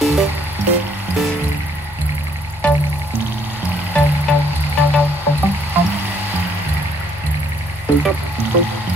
Thank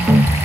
you.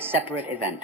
Separate event.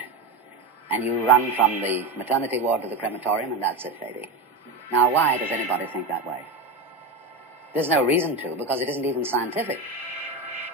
And you run from the maternity ward to the crematorium, and that's it, baby. Now, why does anybody think that way? There's no reason to, because it isn't even scientific.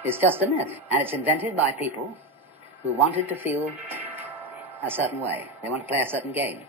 It's just a myth, and it's invented by people who wanted to feel a certain way. They want to play a certain game.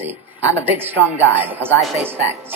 See, I'm a big, strong guy because I face facts.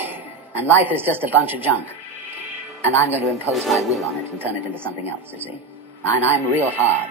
And life is just a bunch of junk. And I'm going to impose my will on it and turn it into something else, you see. And I'm real hard.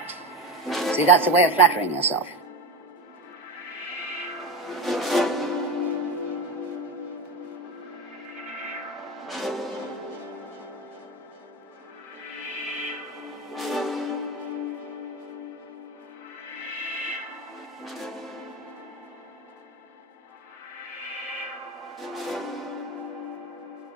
See, that's a way of flattering yourself.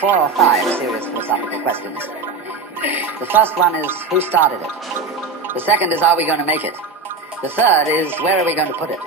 Four or five serious philosophical questions. The first one is who started it? The second is are we going to make it? The third is where are we going to put it?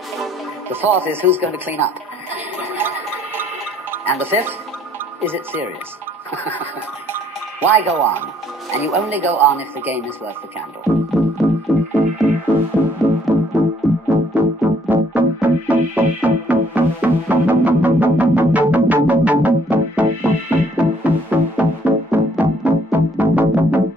The fourth is who's going to clean up? And the fifth, is it serious? Why go on? And you only go on if the game is worth the candle.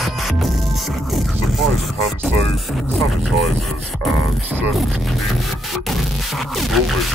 The price hand soap, sanitizers, and certain cleaning equipment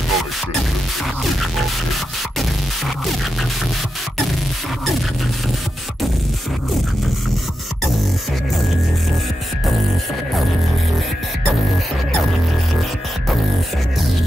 almost non-existent in supermarkets.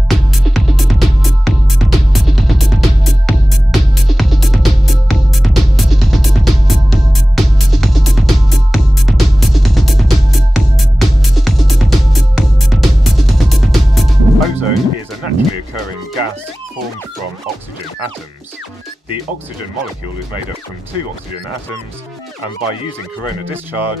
by using corona discharge,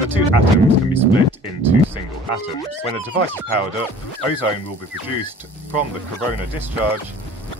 the two atoms can be split into single atoms. When the device is powered up, ozone will be produced from the corona discharge,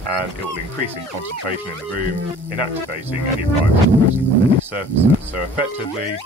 and it will increase in concentration in the room, inactivating any virus present on any surfaces. So effectively,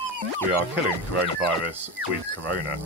we are killing coronavirus with corona.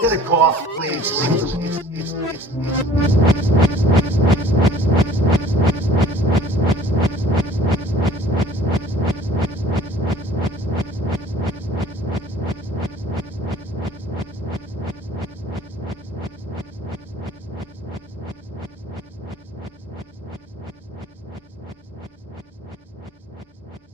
Get a cough, please.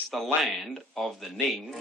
It's the land of the Ning,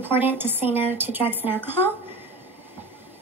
important to say no to drugs and alcohol?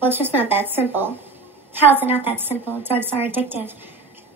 Well, it's just not that simple. How is it not that simple? Drugs are addictive.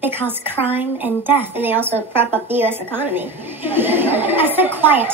They cause crime and death. And they also prop up the U.S. economy. I said quiet.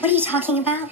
What are you talking about?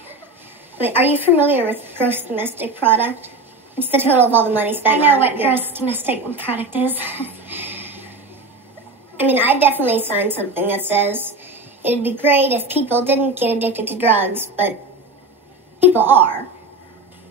Wait, are you familiar with gross domestic product? It's the total of all the money spent I know what gross domestic product is. I mean, I definitely signed something that says it'd be great if people didn't get addicted to drugs, but people are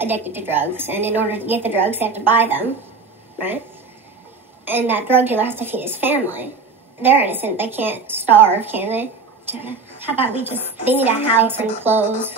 addicted to drugs, and in order to get the drugs, they have to buy them, right? And that drug dealer has to feed his family. They're innocent. They can't starve, can they? How about we just... They need a house and clothes,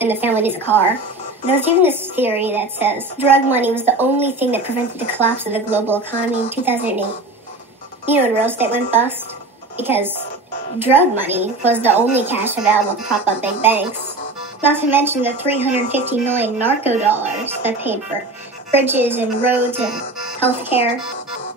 and the family needs a car. There's even this theory that says drug money was the only thing that prevented the collapse of the global economy in 2008. You know when real estate went bust? Because drug money was the only cash available to prop up big banks. Not to mention the 350 million narco dollars that paid for bridges and roads and healthcare,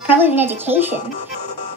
probably even education,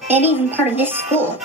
maybe even part of this school.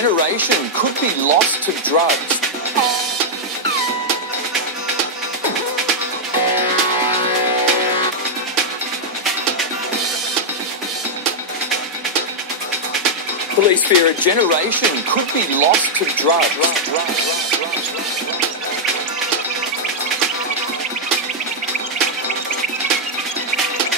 Generation could be lost to drugs. Police fear a generation could be lost to drugs.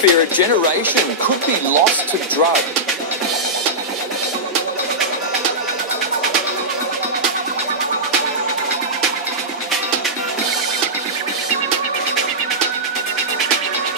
fear a generation could be lost to drugs.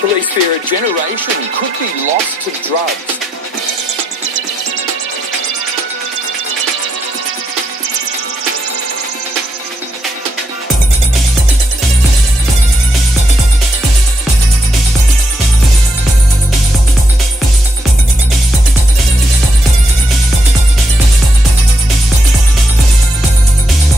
Police fear a generation could be lost to drugs.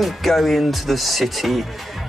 Don't go into the city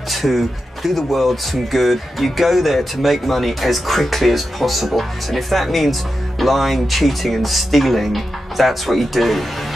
to do the world some good. You go there to make money as quickly as possible. And if that means lying, cheating, and stealing, that's what you do.